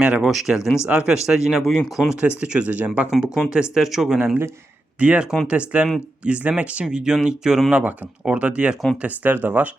Merhaba, hoş geldiniz. Arkadaşlar yine bugün konu testi çözeceğim. Bakın bu konu testler çok önemli. Diğer konu testlerini izlemek için videonun ilk yorumuna bakın. Orada diğer konu testler de var.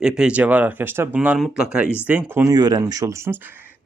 Epeyce var arkadaşlar. Bunlar mutlaka izleyin. Konuyu öğrenmiş olursunuz.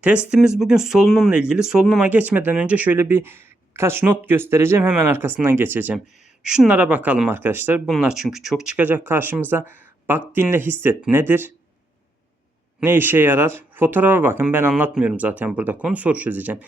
Testimiz bugün solunumla ilgili. Solunuma geçmeden önce şöyle bir kaç not göstereceğim. Hemen arkasından geçeceğim. Şunlara bakalım arkadaşlar. Bunlar çünkü çok çıkacak karşımıza. Bak dinle hisset nedir? Ne işe yarar? Fotoğrafa bakın ben anlatmıyorum zaten burada konu soru çözeceğim.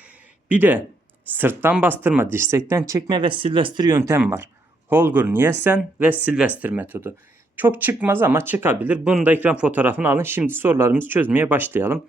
Bir de sırttan bastırma, dirsekten çekme ve Sylvester yöntem var. Holger Nielsen ve Sylvester metodu. Çok çıkmaz ama çıkabilir. Bunu da ekran fotoğrafını alın. Şimdi sorularımızı çözmeye başlayalım.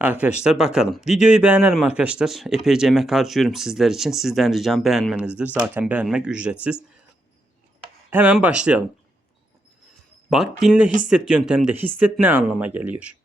Arkadaşlar bakalım. Videoyu beğenelim arkadaşlar. Epeyce emek harcıyorum sizler için. Sizden ricam beğenmenizdir. Zaten beğenmek ücretsiz. Hemen başlayalım. Bak dinle hisset yöntemde hisset ne anlama geliyor?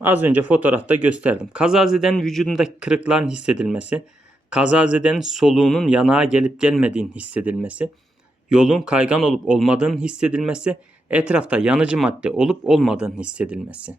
Az önce fotoğrafta gösterdim. Kazazedenin vücudundaki kırıkların hissedilmesi, kazazedenin soluğunun yanağa gelip gelmediğinin hissedilmesi, yolun kaygan olup olmadığının hissedilmesi, etrafta yanıcı madde olup olmadığının hissedilmesi.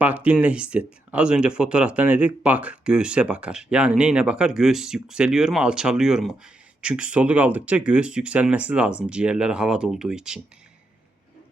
Bak dinle hisset. Az önce fotoğrafta ne dedik? Bak göğüse bakar. Yani neyine bakar? Göğüs yükseliyor mu alçalıyor mu? Çünkü soluk aldıkça göğüs yükselmesi lazım ciğerlere hava dolduğu için.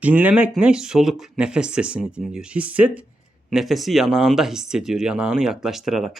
Dinlemek ne? Soluk, nefes sesini dinliyor. Hisset, nefesi yanağında hissediyor, yanağını yaklaştırarak.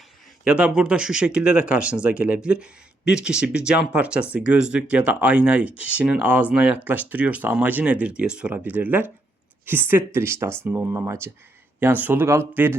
Ya da burada şu şekilde de karşınıza gelebilir. Bir kişi bir cam parçası, gözlük ya da aynayı kişinin ağzına yaklaştırıyorsa amacı nedir diye sorabilirler. Hissettir işte aslında onun amacı. Yani soluk alıp ver,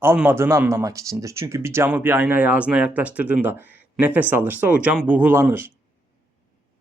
almadığını anlamak içindir. Çünkü bir camı bir aynayı ağzına yaklaştırdığında nefes alırsa o cam buğulanır.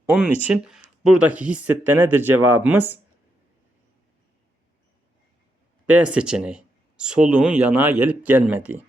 Onun için buradaki hissette nedir cevabımız? B seçeneği. Soluğun yanağa gelip gelmediği.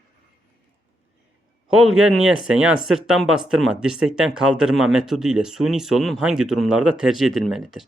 Holger Nielsen yani sırttan bastırma, dirsekten kaldırma metodu ile suni solunum hangi durumlarda tercih edilmelidir?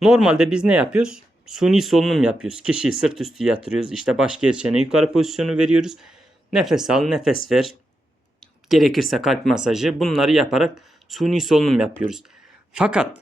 Normalde biz ne yapıyoruz? Suni solunum yapıyoruz. Kişiyi sırt üstü yatırıyoruz. İşte baş gerçeğine yukarı pozisyonu veriyoruz. Nefes al, nefes ver. Gerekirse kalp masajı bunları yaparak suni solunum yapıyoruz. Fakat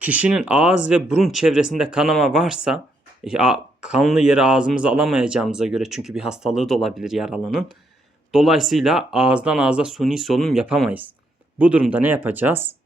kişinin ağız ve burun çevresinde kanama varsa e, kanlı yeri ağzımıza alamayacağımıza göre çünkü bir hastalığı da olabilir yaralının. Dolayısıyla ağızdan ağza suni solunum yapamayız. Bu durumda ne yapacağız?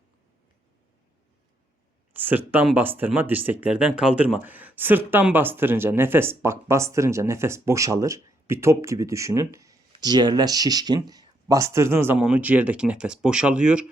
Sırttan bastırma, dirseklerden kaldırma. Sırttan bastırınca nefes, bak bastırınca nefes boşalır. Bir top gibi düşünün. Ciğerler şişkin. Bastırdığın zaman o ciğerdeki nefes boşalıyor.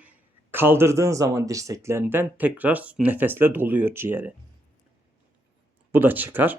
Kaldırdığın zaman dirseklerinden tekrar nefesle doluyor ciğeri. Bu da çıkar.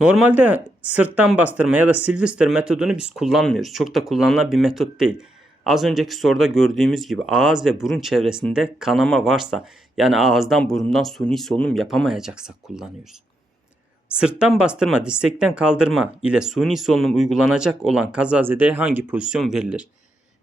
Normalde sırttan bastırma ya da Sylvester metodunu biz kullanmıyoruz. Çok da kullanılan bir metot değil. Az önceki soruda gördüğümüz gibi ağız ve burun çevresinde kanama varsa yani ağızdan burundan suni solunum yapamayacaksak kullanıyoruz. Sırttan bastırma, dirsekten kaldırma ile suni solunum uygulanacak olan kazazedeye hangi pozisyon verilir?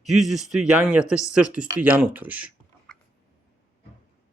Yüzüstü yan yatış, sırt üstü yan oturuş.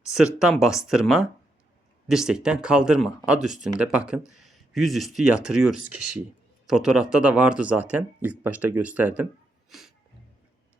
Sırttan bastırma, dirsekten kaldırma. Ad üstünde bakın yüzüstü yatırıyoruz kişiyi. Fotoğrafta da vardı zaten. İlk başta gösterdim.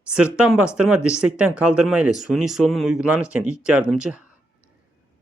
Sırttan bastırma, dirsekten kaldırma ile suni solunum uygulanırken ilk yardımcı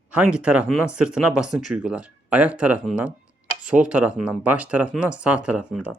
hangi tarafından sırtına basınç uygular? Ayak tarafından, sol tarafından, baş tarafından, sağ tarafından.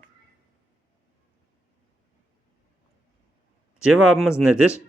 Cevabımız nedir?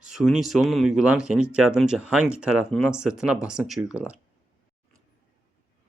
Suni solunum uygulanırken ilk yardımcı hangi tarafından sırtına basınç uygular?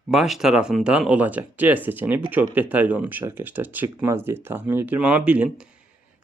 Baş tarafından olacak. C seçeneği bu çok detaylı olmuş arkadaşlar. Çıkmaz diye tahmin ediyorum ama bilin.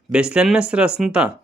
Beslenme sırasında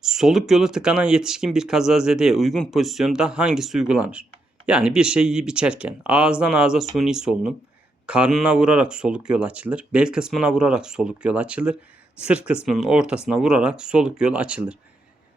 soluk yolu tıkanan yetişkin bir kazazedeye uygun pozisyonda hangisi uygulanır? Yani bir şey yiyip içerken ağızdan ağza suni solunum, karnına vurarak soluk yol açılır, bel kısmına vurarak soluk yol açılır, sırt kısmının ortasına vurarak soluk yol açılır.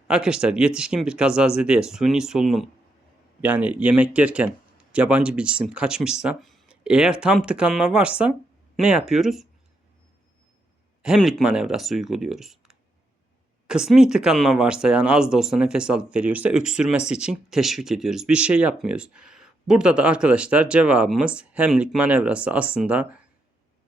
Arkadaşlar yetişkin bir kazazedeye suni solunum yani yemek yerken yabancı bir cisim kaçmışsa eğer tam tıkanma varsa ne yapıyoruz? Hemlik manevrası uyguluyoruz. Kısmi tıkanma varsa yani az da olsa nefes alıp veriyorsa öksürmesi için teşvik ediyoruz. Bir şey yapmıyoruz. Burada da arkadaşlar cevabımız hemlik manevrası aslında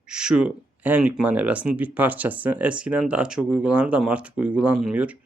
şu hemlik manevrasının bir parçası. Eskiden daha çok uygulanırdı ama artık uygulanmıyor.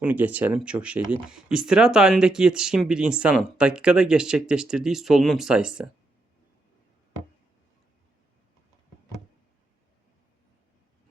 Bunu geçelim çok şey değil. İstirahat halindeki yetişkin bir insanın dakikada gerçekleştirdiği solunum sayısı.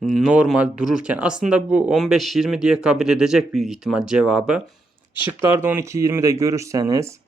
Normal dururken aslında bu 15-20 diye kabul edecek büyük ihtimal cevabı. Şıklarda 12-20 de görürseniz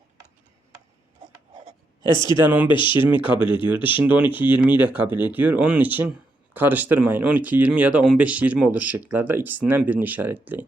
eskiden 15-20 kabul ediyordu. Şimdi 12-20'yi de kabul ediyor. Onun için karıştırmayın. 12-20 ya da 15-20 olur şıklarda. ikisinden birini işaretleyin.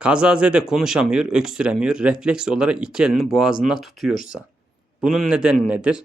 Kazazede konuşamıyor, öksüremiyor. Refleks olarak iki elini boğazında tutuyorsa. Bunun nedeni nedir?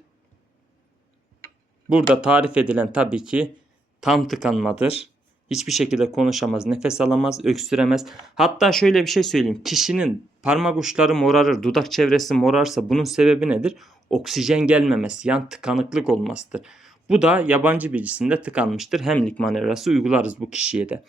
Burada tarif edilen tabii ki tam tıkanmadır. Hiçbir şekilde konuşamaz, nefes alamaz, öksüremez. Hatta şöyle bir şey söyleyeyim. Kişinin parmak uçları morarır, dudak çevresi morarsa bunun sebebi nedir? Oksijen gelmemesi, yani tıkanıklık olmasıdır. Bu da yabancı birisinde tıkanmıştır. Hemlik manevrası uygularız bu kişiye de.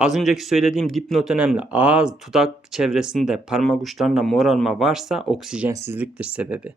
Az önceki söylediğim dipnot önemli. Ağız, dudak çevresinde parmak uçlarında morarma varsa oksijensizliktir sebebi.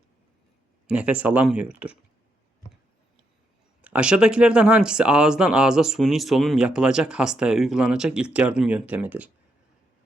Nefes alamıyordur. Aşağıdakilerden hangisi ağızdan ağza suni solunum yapılacak hastaya uygulanacak ilk yardım yöntemidir?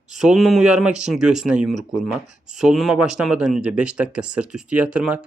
Solunum uyarmak için göğsüne yumruk vurmak, solunuma başlamadan önce 5 dakika sırt üstü yatırmak,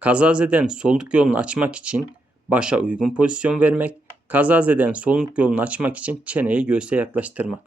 kazazeden soluk yolunu açmak için başa uygun pozisyon vermek, kazazeden solunum yolunu açmak için çeneyi göğse yaklaştırmak.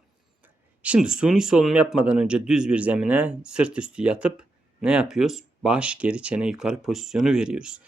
Şimdi suni solunum yapmadan önce düz bir zemine sırt üstü yatıp ne yapıyoruz? Baş geri çene yukarı pozisyonu veriyoruz.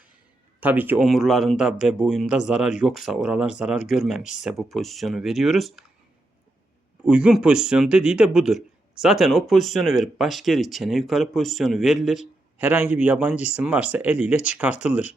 Tabii ki omurlarında ve boyunda zarar yoksa, oralar zarar görmemişse bu pozisyonu veriyoruz. Uygun pozisyon dediği de budur. Zaten o pozisyonu verip baş geri çene yukarı pozisyonu verilir. Herhangi bir yabancı isim varsa eliyle çıkartılır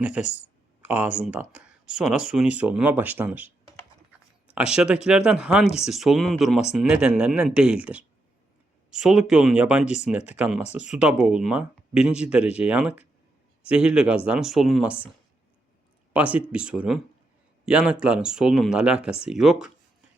nefes ağzından. Sonra suni solunuma başlanır. Aşağıdakilerden hangisi solunum durmasının nedenlerinden değildir? Soluk yolunun yabancı isimle tıkanması, suda boğulma, birinci derece yanık, zehirli gazların solunması. Basit bir soru. Yanıkların solunumla alakası yok.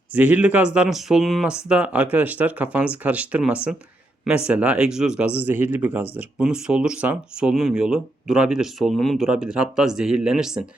Zehirli gazların solunması da arkadaşlar kafanızı karıştırmasın. Mesela egzoz gazı zehirli bir gazdır. Bunu solursan solunum yolu durabilir. Solunumun durabilir. Hatta zehirlenirsin.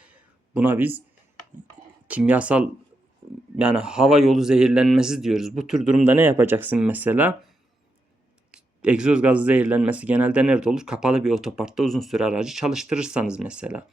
Buna biz kimyasal yani hava yolu zehirlenmesi diyoruz. Bu tür durumda ne yapacaksın mesela? egzoz gazı zehirlenmesi genelde nerede olur? Kapalı bir otoparkta uzun süre aracı çalıştırırsanız mesela.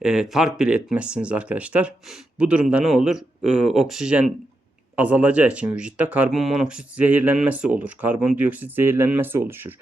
E, fark bile etmezsiniz arkadaşlar. Bu durumda ne olur? E, oksijen azalacağı için vücutta karbon monoksit zehirlenmesi olur. Karbondioksit zehirlenmesi oluşur.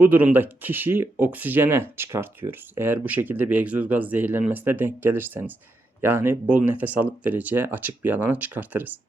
Bu durumda kişiyi oksijene çıkartıyoruz. Eğer bu şekilde bir egzoz gaz zehirlenmesine denk gelirseniz. Yani bol nefes alıp vereceği açık bir alana çıkartırız.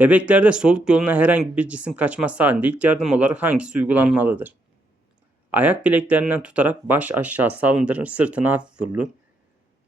Bebeklerde soluk yoluna herhangi bir cisim kaçması halinde ilk yardım olarak hangisi uygulanmalıdır? Ayak bileklerinden tutarak baş aşağı salındırır, sırtına hafif vurulur.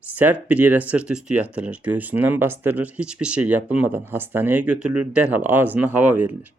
Sert bir yere sırt üstü yatırılır, göğsünden bastırılır, hiçbir şey yapılmadan hastaneye götürülür, derhal ağzına hava verilir.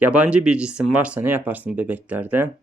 Yabancı bir cisim varsa ne yaparsın bebeklerde?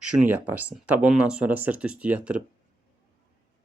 Şunu yaparsın. Tabi ondan sonra sırt üstü yatırıp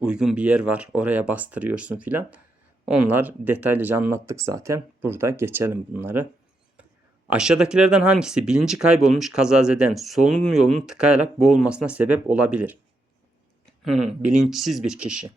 uygun bir yer var oraya bastırıyorsun filan. Onlar detaylıca anlattık zaten. Burada geçelim bunları. Aşağıdakilerden hangisi bilinci kaybolmuş kazazeden solunum yolunun tıkayarak boğulmasına sebep olabilir? Hmm, bilinçsiz bir kişi.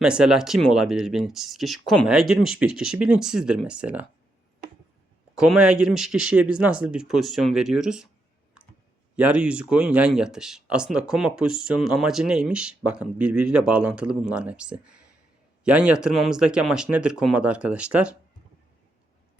Mesela kim olabilir bilinçsiz kişi? Komaya girmiş bir kişi bilinçsizdir mesela. Komaya girmiş kişiye biz nasıl bir pozisyon veriyoruz? Yarı yüzük oyun yan yatış. Aslında koma pozisyonunun amacı neymiş? Bakın birbiriyle bağlantılı bunların hepsi. Yan yatırmamızdaki amaç nedir komada arkadaşlar?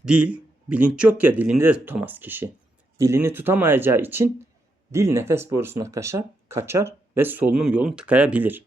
Dil. Bilinç yok ya dilini de tutamaz kişi. Dilini tutamayacağı için dil nefes borusuna kaçar, kaçar ve solunum yolunu tıkayabilir.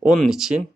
Onun için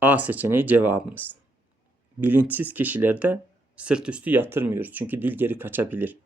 A seçeneği cevabımız. Bilinçsiz kişilerde sırt üstü yatırmıyoruz. Çünkü dil geri kaçabilir.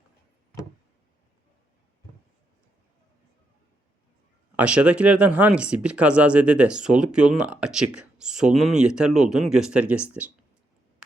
Aşağıdakilerden hangisi bir kazazedede soluk yolunu açık, solunumun yeterli olduğunu göstergesidir?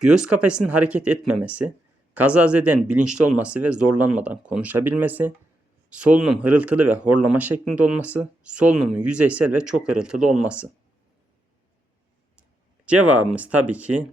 Göğüs kafesinin hareket etmemesi, kazazeden bilinçli olması ve zorlanmadan konuşabilmesi, solunum hırıltılı ve horlama şeklinde olması, solunumun yüzeysel ve çok hırıltılı olması. Cevabımız tabii ki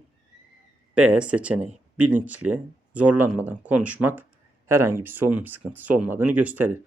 B seçeneği. Bilinçli, zorlanmadan konuşmak herhangi bir solunum sıkıntısı olmadığını gösterir.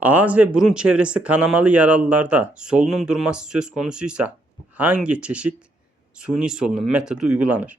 Ağız ve burun çevresi kanamalı yaralılarda solunum durması söz konusuysa hangi çeşit suni solunum metodu uygulanır?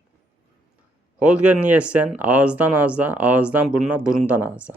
Holger Nielsen ağızdan ağza, ağızdan buruna, burundan ağza.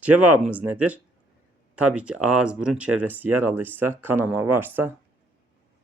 Cevabımız nedir? Tabii ki ağız burun çevresi yaralıysa, kanama varsa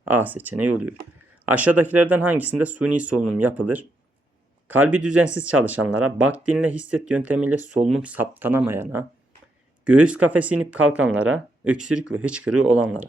A seçeneği oluyor. Aşağıdakilerden hangisinde suni solunum yapılır? Kalbi düzensiz çalışanlara, bak dinle hisset yöntemiyle solunum saptanamayana, göğüs kafesi inip kalkanlara, öksürük ve hıçkırığı olanlara.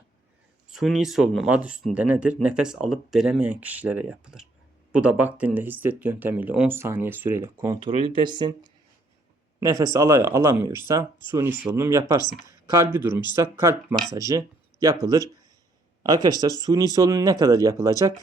Suni solunum adı üstünde nedir? Nefes alıp veremeyen kişilere yapılır. Bu da bak dinle hisset yöntemiyle 10 saniye süreyle kontrol edersin. Nefes alaya alamıyorsa suni solunum yaparsın. Kalbi durmuşsa kalp masajı yapılır. Arkadaşlar suni solunum ne kadar yapılacak?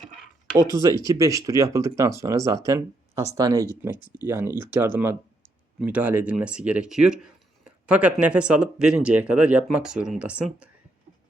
30'a 2 5 tur yapıldıktan sonra zaten hastaneye gitmek yani ilk yardıma müdahale edilmesi gerekiyor. Fakat nefes alıp verinceye kadar yapmak zorundasın.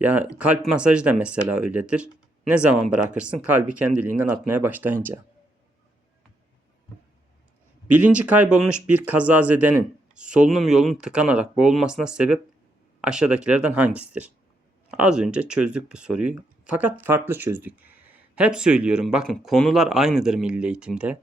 Ya kalp masajı da mesela öyledir. Ne zaman bırakırsın? Kalbi kendiliğinden atmaya başlayınca. Bilinci kaybolmuş bir kazazedenin solunum yolunun tıkanarak boğulmasına sebep aşağıdakilerden hangisidir? Az önce çözdük bu soruyu. Fakat farklı çözdük. Hep söylüyorum bakın konular aynıdır milli eğitimde.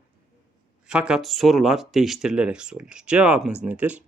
Fakat sorular değiştirilerek sorulur. Cevabımız nedir?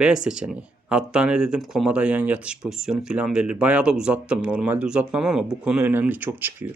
B seçeneği. Hatta ne dedim komada yan yatış pozisyonu falan verilir. Bayağı da uzattım. Normalde uzatmam ama bu konu önemli. Çok çıkıyor.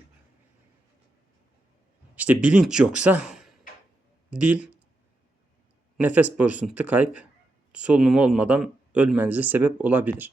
İşte bilinç yoksa dil nefes borusunu tıkayıp solunum olmadan ölmenize sebep olabilir.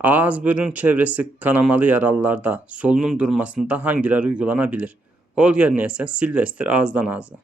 Ağız burun çevresi kanamalı yaralılarda solunum durmasında hangileri uygulanabilir? Holger Nielsen, Sylvester ağızdan ağza.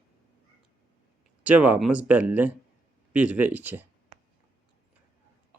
Cevabımız belli. 1 ve 2.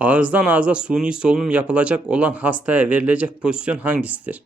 Ağızdan ağza suni solunum yapılacak olan hastaya verilecek pozisyon hangisidir?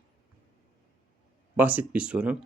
Basit bir sorun.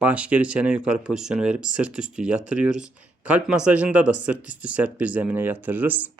Baş geri çene yukarı pozisyonu verip sırt üstü yatırıyoruz. Kalp masajında da sırt üstü sert bir zemine yatırırız.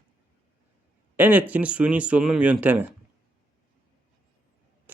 En etkili suni solunum yöntemi.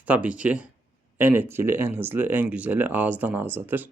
Tabii ki en etkili, en hızlı, en güzeli ağızdan ağzadır.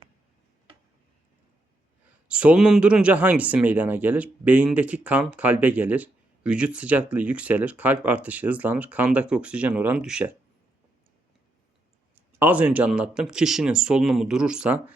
Solunum durunca hangisi meydana gelir? Beyindeki kan kalbe gelir. Vücut sıcaklığı yükselir. Kalp artışı hızlanır. Kandaki oksijen oranı düşer. Az önce anlattım. Kişinin solunumu durursa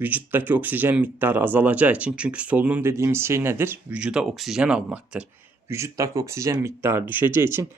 vücuttaki oksijen miktarı azalacağı için çünkü solunum dediğimiz şey nedir? Vücuda oksijen almaktır. Vücuttaki oksijen miktarı düşeceği için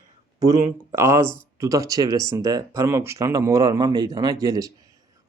burun, ağız, dudak çevresinde parmak uçlarında morarma meydana gelir.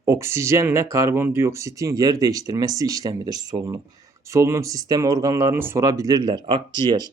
Oksijenle karbondioksitin yer değiştirmesi işlemidir solunum. Solunum sistemi organlarını sorabilirler. Akciğer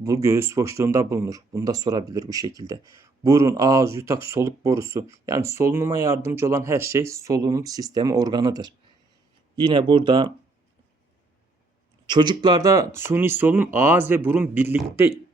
bu göğüs boşluğunda bulunur. Bunu da sorabilir bu şekilde. Burun, ağız, yutak, soluk borusu yani solunuma yardımcı olan her şey solunum sistemi organıdır. Yine burada çocuklarda suni solunum ağız ve burun birlikte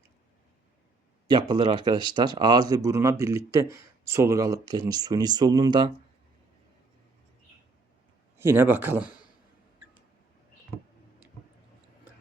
yapılır arkadaşlar. Ağız ve buruna birlikte soluk alıp verilmiş suni solunumda. Yine bakalım.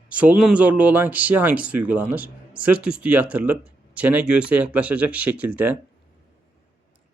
Solunum zorluğu olan kişiye hangisi uygulanır? Sırt üstü yatırılıp çene göğüse yaklaşacak şekilde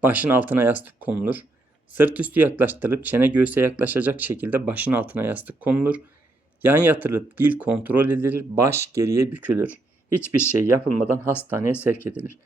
başın altına yastık konulur. Sırt üstü yaklaştırılıp çene göğüse yaklaşacak şekilde başın altına yastık konulur. Yan yatırılıp dil kontrol edilir, baş geriye bükülür. Hiçbir şey yapılmadan hastaneye sevk edilir.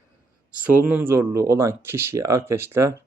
Solunum zorluğu olan kişiye arkadaşlar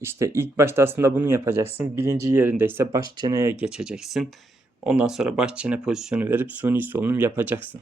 işte ilk başta aslında bunu yapacaksın. Birinci yerindeyse baş çeneye geçeceksin. Ondan sonra baş çene pozisyonu verip suni solunum yapacaksın.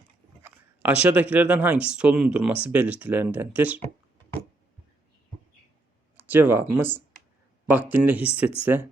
Aşağıdakilerden hangisi solunum durması belirtilerindendir? Cevabımız bak dinle hissetse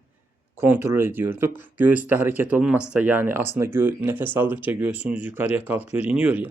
kontrol ediyorduk. Göğüste hareket olmazsa yani aslında gö- nefes aldıkça göğsünüz yukarıya kalkıyor iniyor ya.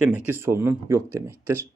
Demek ki solunum yok demektir.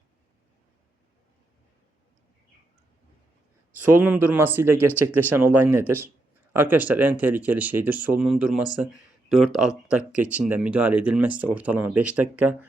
Solunum durmasıyla gerçekleşen olay nedir? Arkadaşlar en tehlikeli şeydir solunum durması. 4-6 dakika içinde müdahale edilmezse ortalama 5 dakika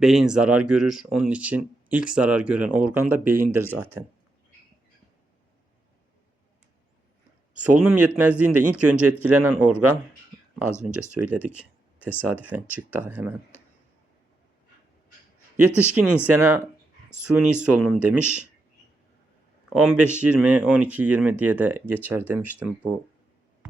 beyin zarar görür. Onun için ilk zarar gören organ da beyindir zaten. Solunum yetmezliğinde ilk önce etkilenen organ az önce söyledik. Tesadüfen çıktı hemen. Yetişkin insana suni solunum demiş. 15-20, 12-20 diye de geçer demiştim. Bu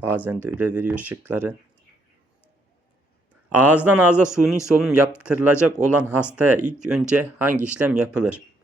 bazen de öyle veriyor şıkları. Ağızdan ağza suni solunum yaptırılacak olan hastaya ilk önce hangi işlem yapılır?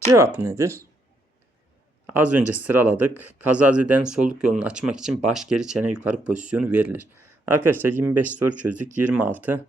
Cevap nedir? Az önce sıraladık. Kazazeden soluk yolunu açmak için baş geri çene yukarı pozisyonu verilir. Arkadaşlar 25 soru çözdük. 26.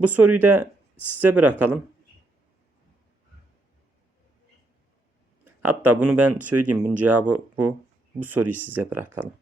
Bu soruyu da size bırakalım. Hatta bunu ben söyleyeyim. Bunun cevabı bu. Bu soruyu size bırakalım.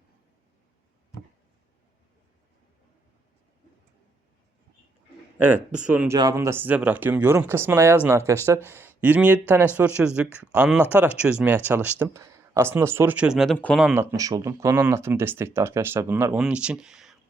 Evet bu sorunun cevabını da size bırakıyorum. Yorum kısmına yazın arkadaşlar. 27 tane soru çözdük. Anlatarak çözmeye çalıştım. Aslında soru çözmedim. Konu anlatmış oldum. Konu anlatım destekli arkadaşlar bunlar. Onun için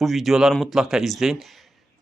bu videoları mutlaka izleyin.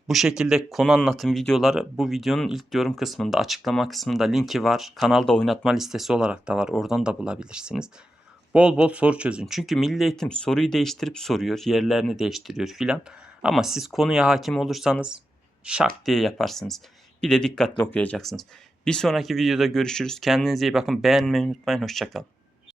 Bu şekilde konu anlatım videoları bu videonun ilk yorum kısmında açıklama kısmında linki var. Kanalda oynatma listesi olarak da var. Oradan da bulabilirsiniz. Bol bol soru çözün. Çünkü Milli Eğitim soruyu değiştirip soruyor. Yerlerini değiştiriyor filan. Ama siz konuya hakim olursanız şak diye yaparsınız. Bir de dikkatli okuyacaksınız. Bir sonraki videoda görüşürüz. Kendinize iyi bakın. Beğenmeyi unutmayın. Hoşçakalın.